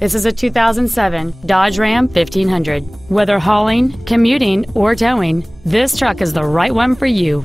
This is a 2007 Dodge Ram 1500. Whether hauling, commuting, or towing, this truck is the right one for you.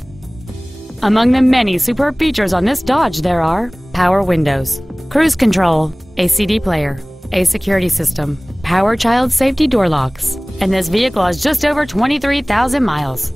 Among the many superb features on this Dodge there are power windows, cruise control, a CD player, a security system, power child safety door locks, and this vehicle has just over 23,000 miles.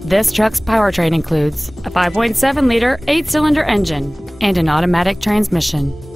This truck's powertrain includes a 5.7-liter eight-cylinder engine and an automatic transmission.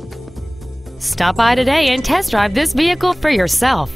Stop by today and test drive this vehicle for yourself.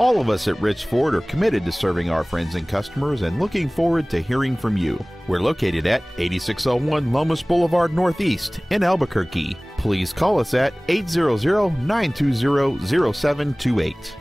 All of us at Rich Ford are committed to serving our friends and customers and looking forward to hearing from you. We're located at 8601 Lomas Boulevard Northeast in Albuquerque. Please call us at 800 920 0728.